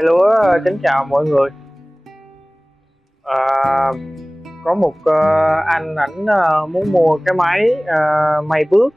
Lúa ờ, kính chào mọi người. À, có một uh, anh ảnh uh, muốn mua cái máy uh, may bước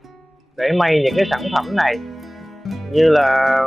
để may những cái sản phẩm này. Như là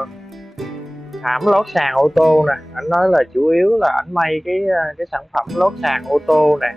thảm lót sàn ô tô nè anh nói là chủ yếu là ảnh may cái cái sản phẩm lót sàn ô tô nè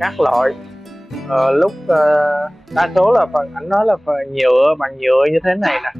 các loại. Uh, lúc đa số là phần ảnh nói là phần nhựa bằng nhựa như thế này nè.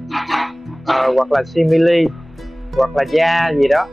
Uh, hoặc là simili hoặc là da gì đó.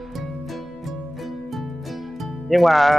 Nhưng mà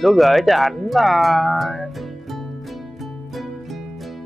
lúa gửi cho ảnh uh,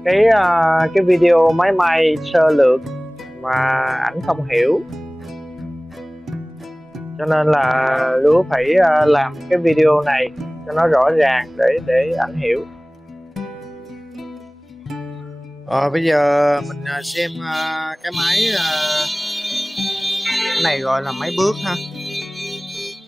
cái uh, cái video máy may sơ lược mà ảnh không hiểu. Cho nên là lúa phải uh, làm cái video này cho nó rõ ràng để để ảnh hiểu. À, bây giờ mình xem uh, cái máy uh, cái này gọi là máy bước ha.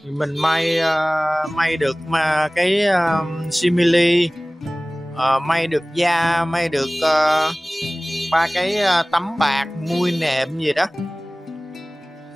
Mình may uh, may được mà cái uh, simili uh, may được da may được uh, ba cái uh, tấm bạc mui nệm gì đó.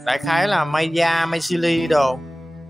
Đại khái là may da may sili đồ.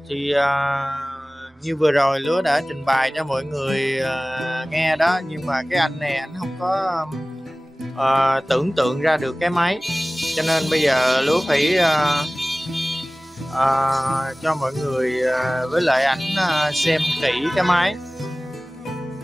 Thì uh, như vừa rồi lứa đã trình bày cho mọi người uh, nghe đó. Nhưng mà cái anh này anh không có uh, tưởng tượng ra được cái máy cho nên bây giờ lúa phải à, à, cho mọi người à, với lại ảnh à, xem kỹ cái máy.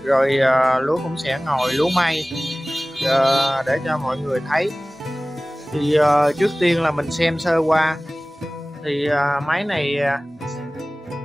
Rồi ờ, à, lúa cũng sẽ ngồi lúa may à, để cho mọi người thấy. Thì à, trước tiên là mình xem sơ qua. Thì à, máy này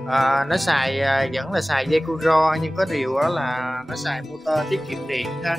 à, nó xài vẫn là xài dây cu ro nhưng có điều đó là nó xài motor tiết kiệm điện ha.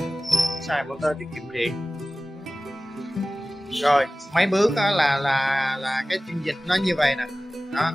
Xài motor tiết kiệm điện rồi mấy bước đó là là là cái chuyên dịch nó như vậy nè. Đó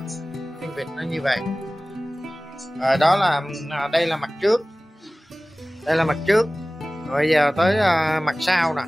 chân vịt nó như vậy. Rồi đó là à, đây là mặt trước. Đây là mặt trước. Rồi giờ tới à, mặt sau nè.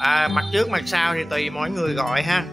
À, mặt trước mặt sau thì tùy mỗi người gọi ha.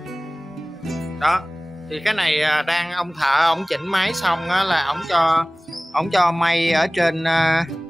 Đó thì cái này à, đang ông thợ ông chỉnh máy xong á là ông cho ông cho may ở trên uh,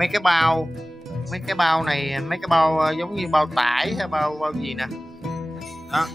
mấy cái bao mấy cái bao này mấy cái bao ờ, giống như bao tải hay bao bao gì nè. Đó.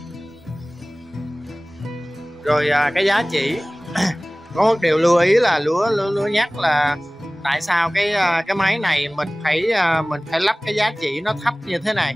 Rồi à, cái giá chỉ có một điều lưu ý là lúa lúa, lúa nhắc là tại sao cái à, cái máy này mình phải à, mình phải lắp cái giá trị nó thấp như thế này.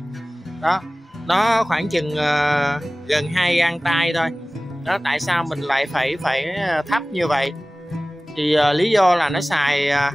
Đó. Nó khoảng chừng uh, gần hai gang tay thôi. Đó tại sao mình lại phải phải thấp như vậy? Thì uh, lý do là nó xài uh,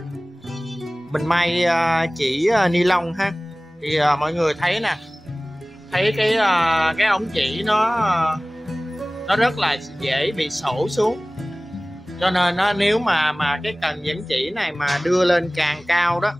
mình may à, chỉ à, ni lông ha. Thì à, mọi người thấy nè thấy cái cái ống chỉ nó nó rất là dễ bị sổ xuống. Cho nên nó nếu mà mà cái cần dẫn chỉ này mà đưa lên càng cao đó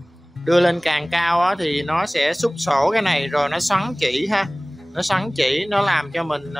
đưa lên càng cao đó, thì nó sẽ xúc sổ cái này rồi nó xoắn chỉ ha. Nó xoắn chỉ nó làm cho mình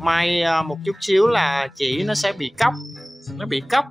may một chút xíu là chỉ nó sẽ bị cốc nó bị cốc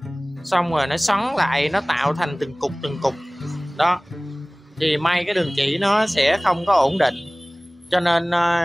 xong rồi nó xoắn lại nó tạo thành từng cục từng cục đó. Thì may cái đường chỉ nó sẽ không có ổn định. Cho nên ờ,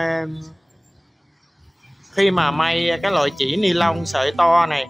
khi mà may cái loại chỉ ni lông sợi to này,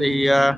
thì ờ,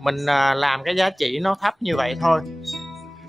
mình ờ, làm cái giá trị nó thấp như vậy thôi.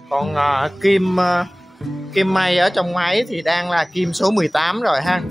Còn kim kim may ở trong máy thì đang là kim số 18 rồi ha.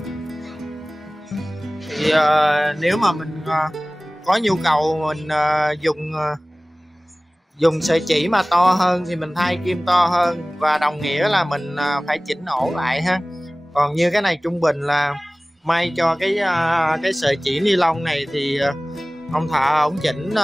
Thì nếu mà mình có nhu cầu mình dùng dùng sợi chỉ mà to hơn thì mình thay kim to hơn. Và đồng nghĩa là mình à, phải chỉnh ổ lại ha. Còn như cái này trung bình là may cho cái à, cái sợi chỉ ni lông này thì à, ông thợ ông chỉnh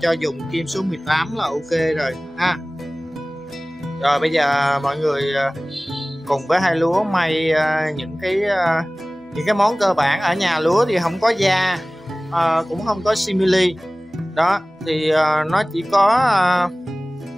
cho dùng kim số 18 là ok rồi ha. Rồi bây giờ mọi người cùng với hai lúa may những cái những cái món cơ bản ở nhà lúa thì không có da cũng không có simili. Đó thì ờ, nó chỉ có ờ,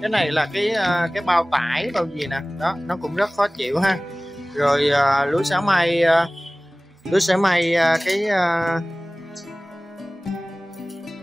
cái này là cái ờ, cái bao tải bao gì nè. Đó nó cũng rất khó chịu ha. Rồi uh, lúa may uh, lúa may cái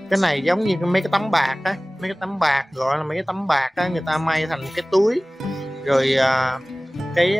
cái này giống như mấy cái tấm bạc á mấy cái tấm bạc gọi là mấy cái tấm bạc á người ta may thành cái túi. Rồi cái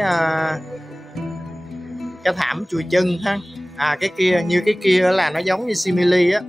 cái thảm chùi chân ha. À cái kia như cái kia là nó giống như simili á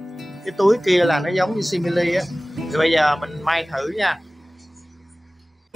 cái túi kia là nó giống như simili á. Rồi bây giờ mình may thử nha.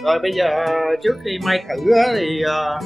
Rồi bây giờ ờ, trước khi may thử á, thì uh,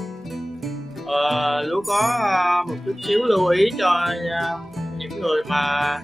uh, lú có một chút xíu lưu ý cho uh, những người mà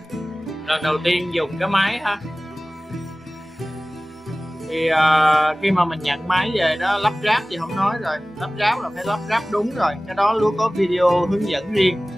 lần đầu tiên dùng cái máy ha. Thì uh, khi mà mình nhận máy về đó lắp ráp thì không nói rồi. Lắp ráp là phải lắp ráp đúng rồi. Cái đó lú có video hướng dẫn riêng.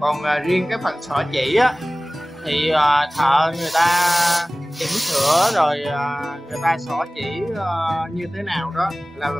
Còn uh, riêng cái phần sỏ chỉ á thì uh, thợ người ta chỉnh sửa rồi uh, người ta xỏ chỉ uh, như thế nào đó là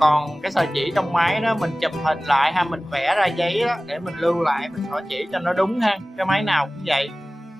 còn cái sợi chỉ trong máy đó mình chụp hình lại hay mình vẽ ra giấy đó để mình lưu lại mình xỏ chỉ cho nó đúng ha cái máy nào cũng vậy.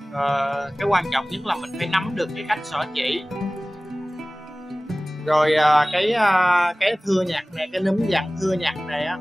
Uh, cái quan trọng nhất là mình phải nắm được cái cách xỏ chỉ. Rồi uh, cái uh, cái thưa nhạc này cái núm dặn thưa nhạc này á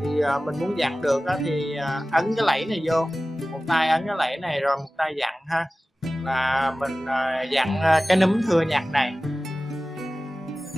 thì à, mình muốn dặn được á thì à, ấn cái lẫy này vô. Một tay ấn cái lẫy này rồi một tay dặn ha. Là mình à, dặn à, cái núm thưa nhạc này.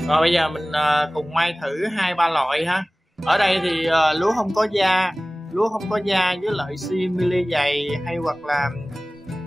Rồi bây giờ mình à, cùng may thử hai ba loại ha. Ở đây thì à, lúa không có da lúa không có da với lại simili dày hay hoặc là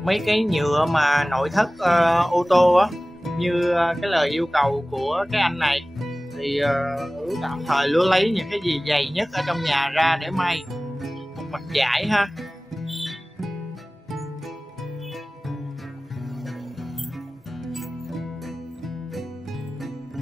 mấy cái nhựa mà nội thất uh, ô tô á như uh, cái lời yêu cầu của cái anh này thì uh, tạm thời lúa lấy những cái gì dày nhất ở trong nhà ra để may. Một mặt giải ha.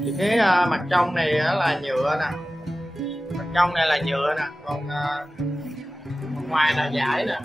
Thì cái uh, mặt trong này là nhựa nè. Mặt trong này là nhựa nè còn uh, mặt ngoài là giải nè.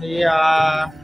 Thì uh,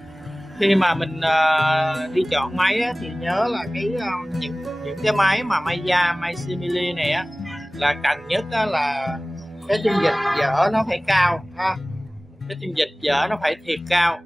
khi mà mình uh, đi chọn máy á, thì nhớ là cái uh, những những cái máy mà may da may simili này á là cần nhất á, là cái chân dịch dở nó phải cao ha. Cái chân dịch dở nó phải thiệt cao.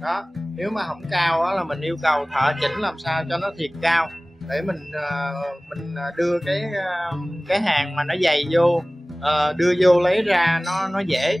Đó nếu mà không cao á, là mình yêu cầu thợ chỉnh làm sao cho nó thiệt cao để mình uh, mình đưa cái uh, cái hàng mà nó dày vô uh, đưa vô lấy ra nó nó dễ.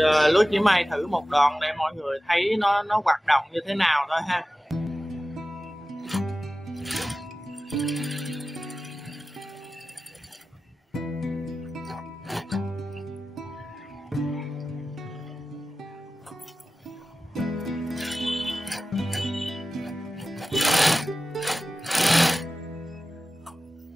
Ờ, thì, lúc chỉ may thử một đoạn để mọi người thấy nó nó hoạt động như thế nào thôi ha.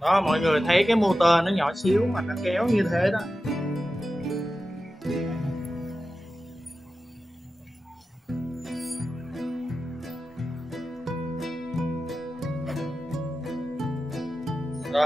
Đó mọi người thấy cái motor nó nhỏ xíu mà nó kéo như thế đó.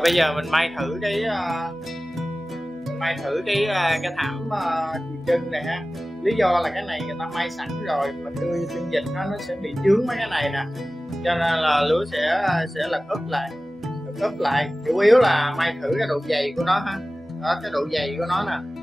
Rồi bây giờ mình may thử cái uh, may thử cái uh, cái thảm uh, chân này ha. Lý do là cái này người ta may sẵn rồi mình đưa chân dịch nó nó sẽ bị chướng mấy cái này nè. Cho nên là lúa sẽ sẽ lật úp lại lật úp lại. Chủ yếu là may thử cái độ dày của nó ha. Đó cái độ dày của nó nè.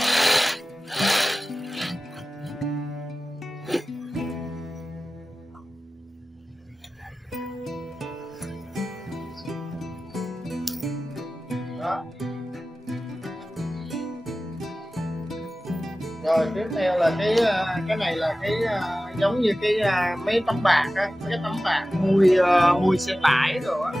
Là cái à, cái này là cái à, giống như cái à, mấy tấm bạc á, cái tấm bạc mui mui xe tải rồi á.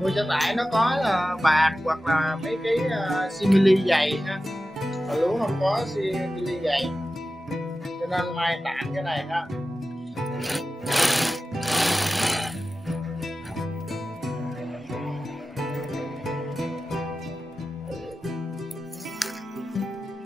Mui xe tải nó có là bạc hoặc là mấy cái simili dày ha. Mà lúa không có simili dày cho nên mai tạm cái này ha.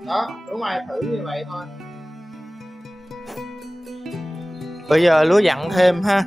Đó, đúng ai thử như vậy thôi. Bây giờ lúa dặn thêm ha.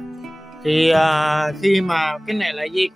Thì à, khi mà cái này là dây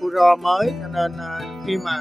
cu ro mới cho nên à, khi mà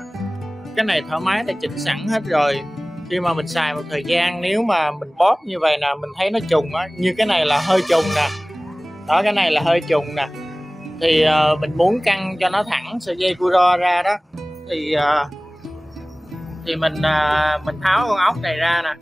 cái này thoải mái đã chỉnh sẵn hết rồi. Khi mà mình xài một thời gian nếu mà mình bóp như vậy nè mình thấy nó trùng á như cái này là hơi trùng nè. Đó cái này là hơi trùng nè. Thì uh, mình muốn căng cho nó thẳng sợi dây curo ra đó. Thì uh, thì mình uh, mình tháo con ốc này ra nè.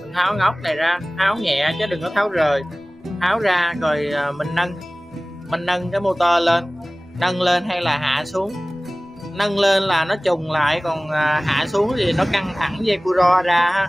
Mình tháo con ốc này ra tháo nhẹ chứ đừng có tháo rời tháo ra rồi à, mình nâng mình nâng cái motor lên nâng lên hay là hạ xuống. Nâng lên là nó trùng lại còn à, hạ xuống thì nó căng thẳng dây curo ra ha.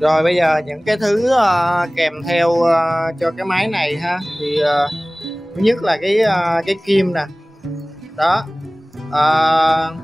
Rồi bây giờ những cái thứ uh, kèm theo uh, cho cái máy này ha thì uh, thứ nhất là cái uh, cái kim nè. Đó uh,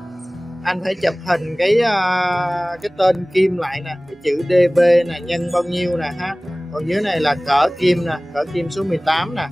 anh phải chụp hình cái uh, cái tên kim lại nè cái chữ DB nè nhân bao nhiêu nè ha. Còn dưới này là cỡ kim nè cỡ kim số 18 nè.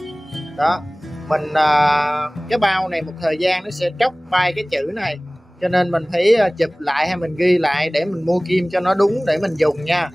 Đó mình uh, cái bao này một thời gian nó sẽ tróc bay cái chữ này. Cho nên mình phải uh, chụp lại hay mình ghi lại để mình mua kim cho nó đúng để mình dùng nha.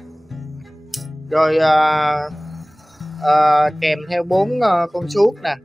Rồi uh, uh, kèm theo bốn uh, con suốt nè.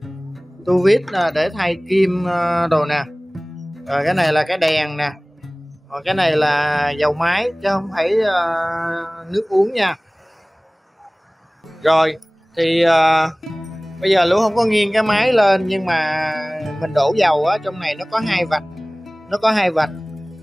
Tu vít uh, để thay kim uh, đồ nè rồi cái này là cái đèn nè. Rồi cái này là dầu máy chứ không phải uh, nước uống nha. Rồi thì uh, bây giờ lũ không có nghiêng cái máy lên nhưng mà mình đổ dầu á trong này nó có hai vạch. Nó có hai vạch.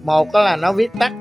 Một đó là nó viết tắt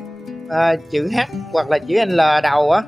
uh, chữ H hoặc là chữ L đầu á.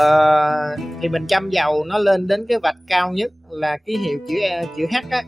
Uh, thì mình châm dầu nó lên đến cái vạch cao nhất là ký hiệu chữ e, chữ H á.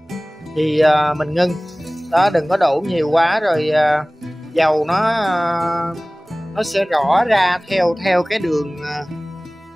Thì uh, mình ngưng đó đừng có đổ nhiều quá rồi uh, dầu nó uh, nó sẽ rõ ra theo theo cái đường uh,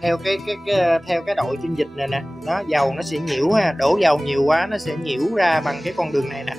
theo cái cái cái theo cái đội chân dịch này nè. Đó dầu nó sẽ nhiễu ha đổ dầu nhiều quá nó sẽ nhiễu ra bằng cái con đường này nè.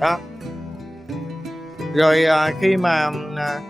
Đó. Rồi à, khi mà à,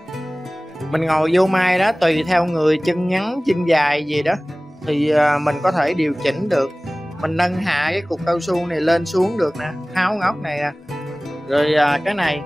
mình ngồi vô mai đó tùy theo người chân ngắn chân dài gì đó thì à, mình có thể điều chỉnh được. Mình nâng hạ cái cục cao su này lên xuống được nè tháo ngóc này nè rồi à, cái này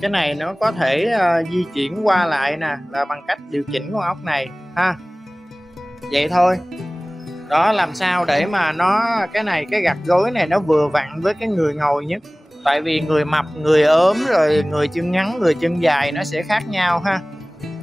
cái này nó có thể à, di chuyển qua lại nè là bằng cách điều chỉnh con ốc này ha. Vậy thôi. Đó làm sao để mà nó cái này cái gạch gối này nó vừa vặn với cái người ngồi nhất? Tại vì người mập người ốm rồi người chân ngắn người chân dài nó sẽ khác nhau ha.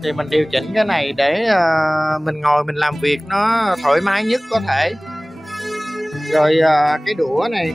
Thì mình điều chỉnh cái này để uh, mình ngồi mình làm việc nó thoải mái nhất có thể. Rồi uh, cái đũa này.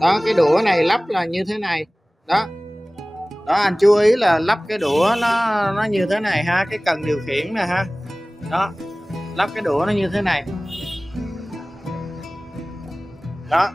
Đó cái đũa này lắp là như thế này đó. Đó anh chú ý là lắp cái đũa nó nó như thế này ha cái cần điều khiển nè ha. Đó lắp cái đũa nó như thế này. Đó.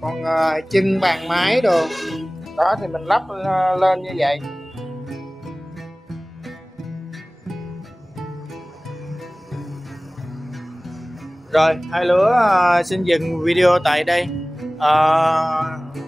Còn uh, chân bàn máy đồ đó thì mình lắp uh, lên như vậy. Rồi hai lứa uh, xin dừng video tại đây. Uh,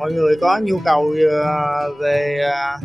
mọi người có nhu cầu ờ, về ờ,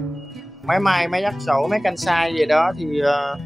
máy may máy dắt sổ máy canh sai gì đó thì ờ,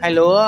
hai lúa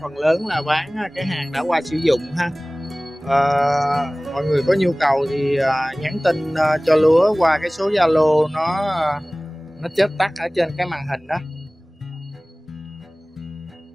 phần lớn là bán cái hàng đã qua sử dụng ha. À, mọi người có nhu cầu thì nhắn tin cho lúa qua cái số zalo nó nó chớp tắt ở trên cái màn hình đó.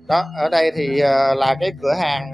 Đó ở đây thì là cái cửa hàng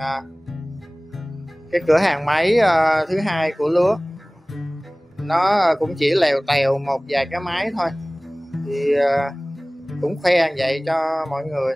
cái cửa hàng máy thứ hai của lúa nó cũng chỉ lèo tèo một vài cái máy thôi. Thì ờ, cũng khoe vậy cho mọi người.